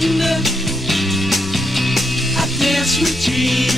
Linda. I danced with Jean.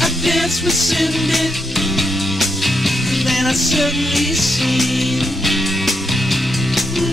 I danced with Cindy. And then I suddenly seen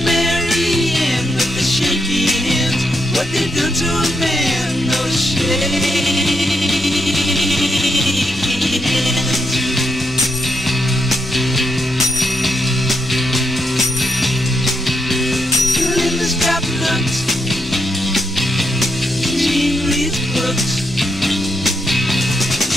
Mary Anne with the shaky hands. What they done to a man, those shaky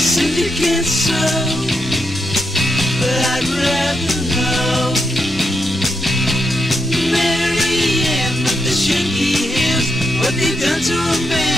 Cindy can't sew, but I'd rather know. Mary Anne with the shaky hands, what they done to a man?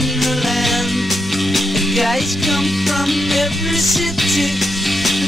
The guys come from every city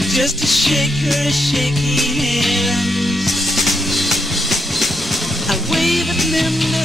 just to shake her shaky hands. I wave at Linda,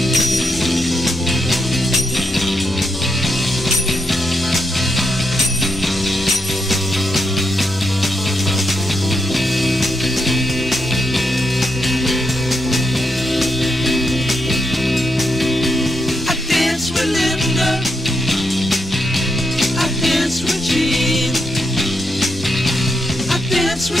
With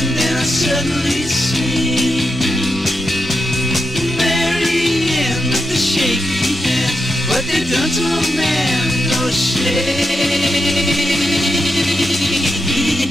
And then I suddenly Mary with the shaky. What they done to a man? Shaky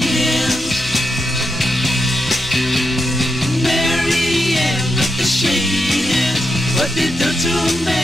hands. Mary with the shaky. What they done to a man?